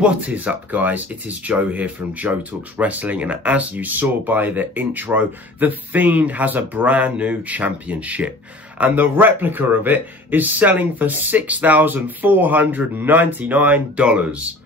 What is up guys, it is Joe here from Joe Talks Wrestling and as you saw by the intro, The Fiend has a brand new championship and the replica of it is selling for $6,499.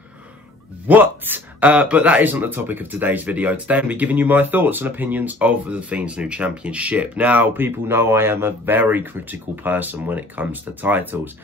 What? Uh, but that isn't the topic of today's video. Today I'm going to be giving you my thoughts and opinions of The Fiend's new championship. Now, people know I am a very critical person when it comes to titles.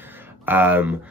Um,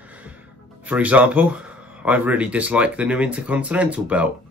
for example, I really dislike the new Intercontinental belt.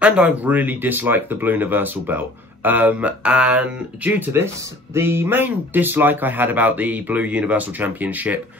And I really dislike the Blue Universal belt. Um, and due to this, the main dislike I had about the Blue Universal Championship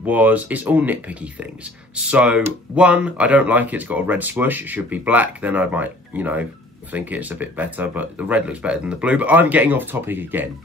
was it's all nitpicky things. So, one, I don't like it. It's got a red swoosh. It should be black. Then I might, you know, think it's a bit better. But the red looks better than the blue. But I'm getting off topic again.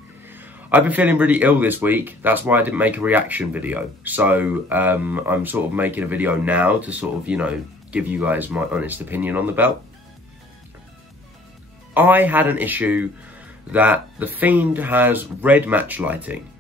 I've been feeling really ill this week. That's why I didn't make a reaction video. So um, I'm sort of making a video now to sort of, you know, give you guys my honest opinion on the belt. I had an issue that The Fiend has red match lighting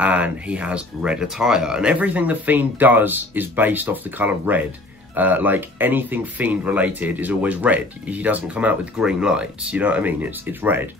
and he has red attire. And everything The Fiend does is based off the colour red. Uh, like anything Fiend related is always red. He doesn't come out with green lights, you know what I mean? It's, it's red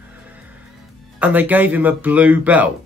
and they gave him a blue belt.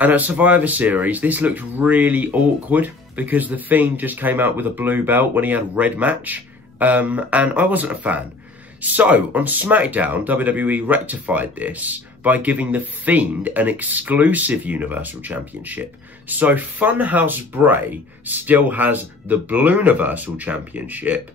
And at Survivor Series, this looked really awkward because The Fiend just came out with a blue belt when he had red match. Um, and I wasn't a fan. So, on SmackDown, WWE rectified this by giving The Fiend an exclusive Universal Championship. So, Funhouse Bray still has the Blue Universal Championship,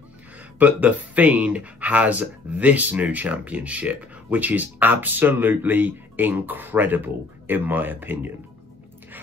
but The Fiend has this new championship, which is absolutely incredible, in my opinion.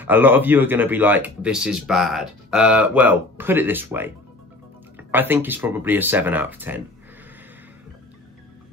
A lot of you are going to be like, this is bad. Uh, well, put it this way. I think it's probably a 7 out of 10.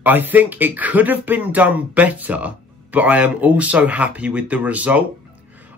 I think it could have been done better, but I am also happy with the result.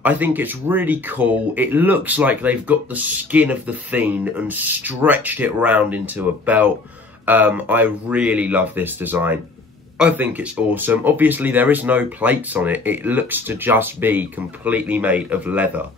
I think it's really cool. It looks like they've got the skin of the Fiend and stretched it around into a belt. Um, I really love this design. I think it's awesome. Obviously, there is no plates on it. It looks to just be completely made of leather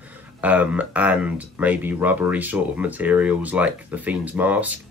um, and maybe rubbery sort of materials like the Fiend's mask.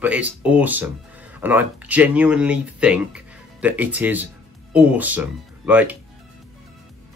But it's awesome. And I genuinely think that it is awesome. Like,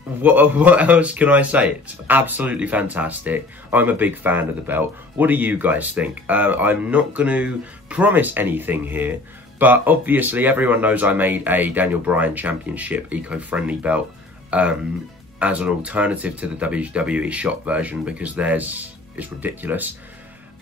what, what else can I say? It's absolutely fantastic. I'm a big fan of the belt. What do you guys think? Uh, I'm not going to promise anything here, but obviously, everyone knows I made a Daniel Bryan Championship eco-friendly belt um, as an alternative to the WWE shop version because there's it's ridiculous.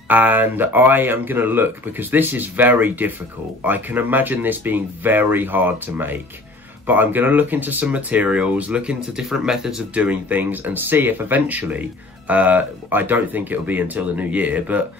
And I am going to look because this is very difficult. I can imagine this being very hard to make. But I'm going to look into some materials, look into different methods of doing things and see if eventually, uh, I don't think it'll be until the new year, but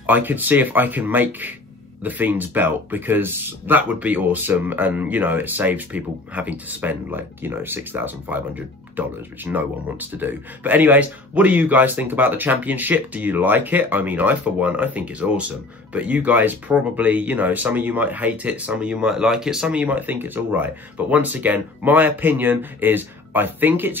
I could see if I can make the Fiend's belt because that would be awesome and, you know, it saves people having to spend like, you know, $6,500, which no one wants to do. But anyways, what do you guys think about the championship? Do you like it? I mean, I, for one, I think it's awesome. But you guys probably, you know, some of you might hate it, some of you might like it, some of you might think it's all right. But once again, my opinion is I think it's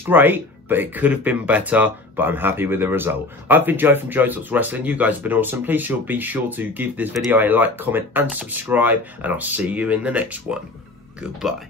great, but it could have been better, but I'm happy with the result. I've been Joe from Joe Talks Wrestling. You guys have been awesome. Please sure, be sure to give this video a like, comment, and subscribe, and I'll see you in the next one. Goodbye.